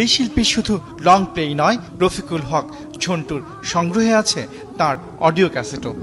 এই শিল্পী শুধু লং প্লেই নয় রফিকুল হক ঝন্টুর সংগ্রহে আছে তার অডিও ক্যাসেটও।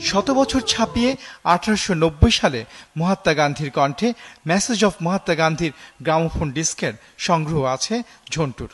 শত বছর ছাপিয়ে আঠারোশো নব্বই সালে মহাত্মা গান্ধীর কণ্ঠে মেসেজ অফ মহাত্মা গান্ধীর গ্রামোফোন ডিস্কের সংগ্রহ আছে ঝন্টুর।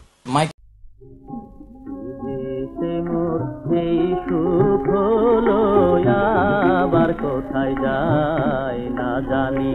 আবার কোথায় যায় না জানি।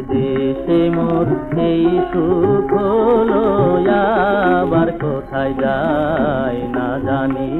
বিদেশে এই সুখ আবার কোথায় যায় না জানি।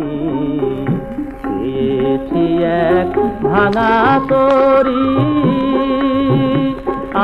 পেয়েছি এক ভাঙা তরি,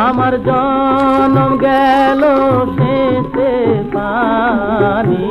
আমার জনম গেল শেষে পানি।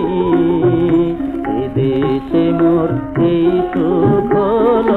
দেশে মোর সুখ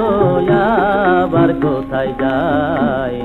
আবার কোথায় যায়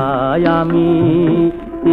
কারবাই আমি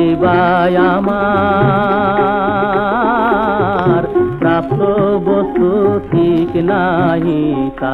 এবাই আমার। প্রাপ্ত বস্তু ঠিক নাহি তার।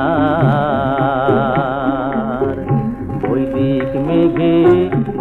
বৈদিক মেঘে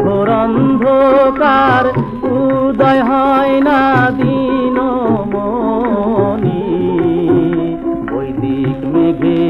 ঘোর অন্ধকার, উদয় হয় না দিন মনি। বৈদিক মেঘে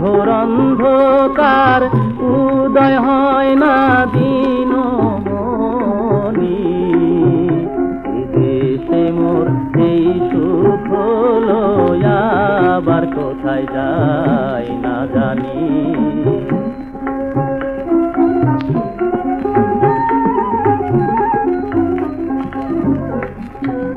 ঘোর উদয় হয় না হলো আবার কোথায় যায় না জানি।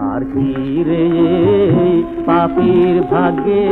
আর কি রে পাপির ভাগ্যে?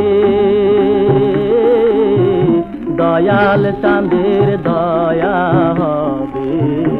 দয়াল চাঁদের দয়া হবে।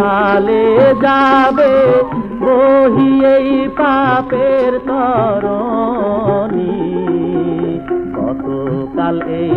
হালে যাবে বহি এই পাপের তরণী। কতকাল এই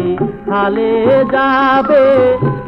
হালে যাবে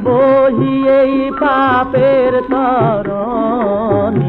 বহি এই পাপের তরণী।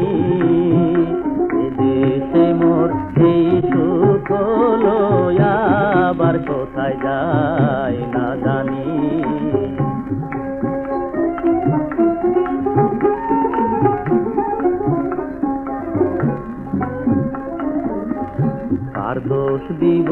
কার দোষ দিব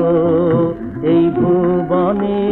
এই ভুবনে।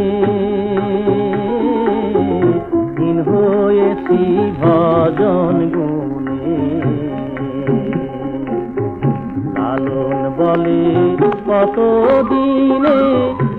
দিন হয়েছি ভজন গুণে। লালন বলে কত দিনে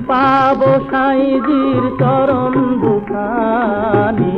পাব সাইজির চরণ দুখানি।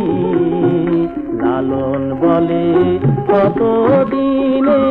লালন বলে কত দিনে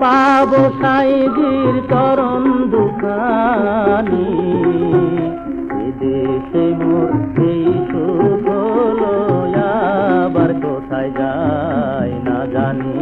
পাব সাইগির চরণ দোকানি দেশে মোর হলো আবার কোথায় যায় না জানি।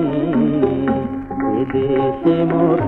দেশে মোর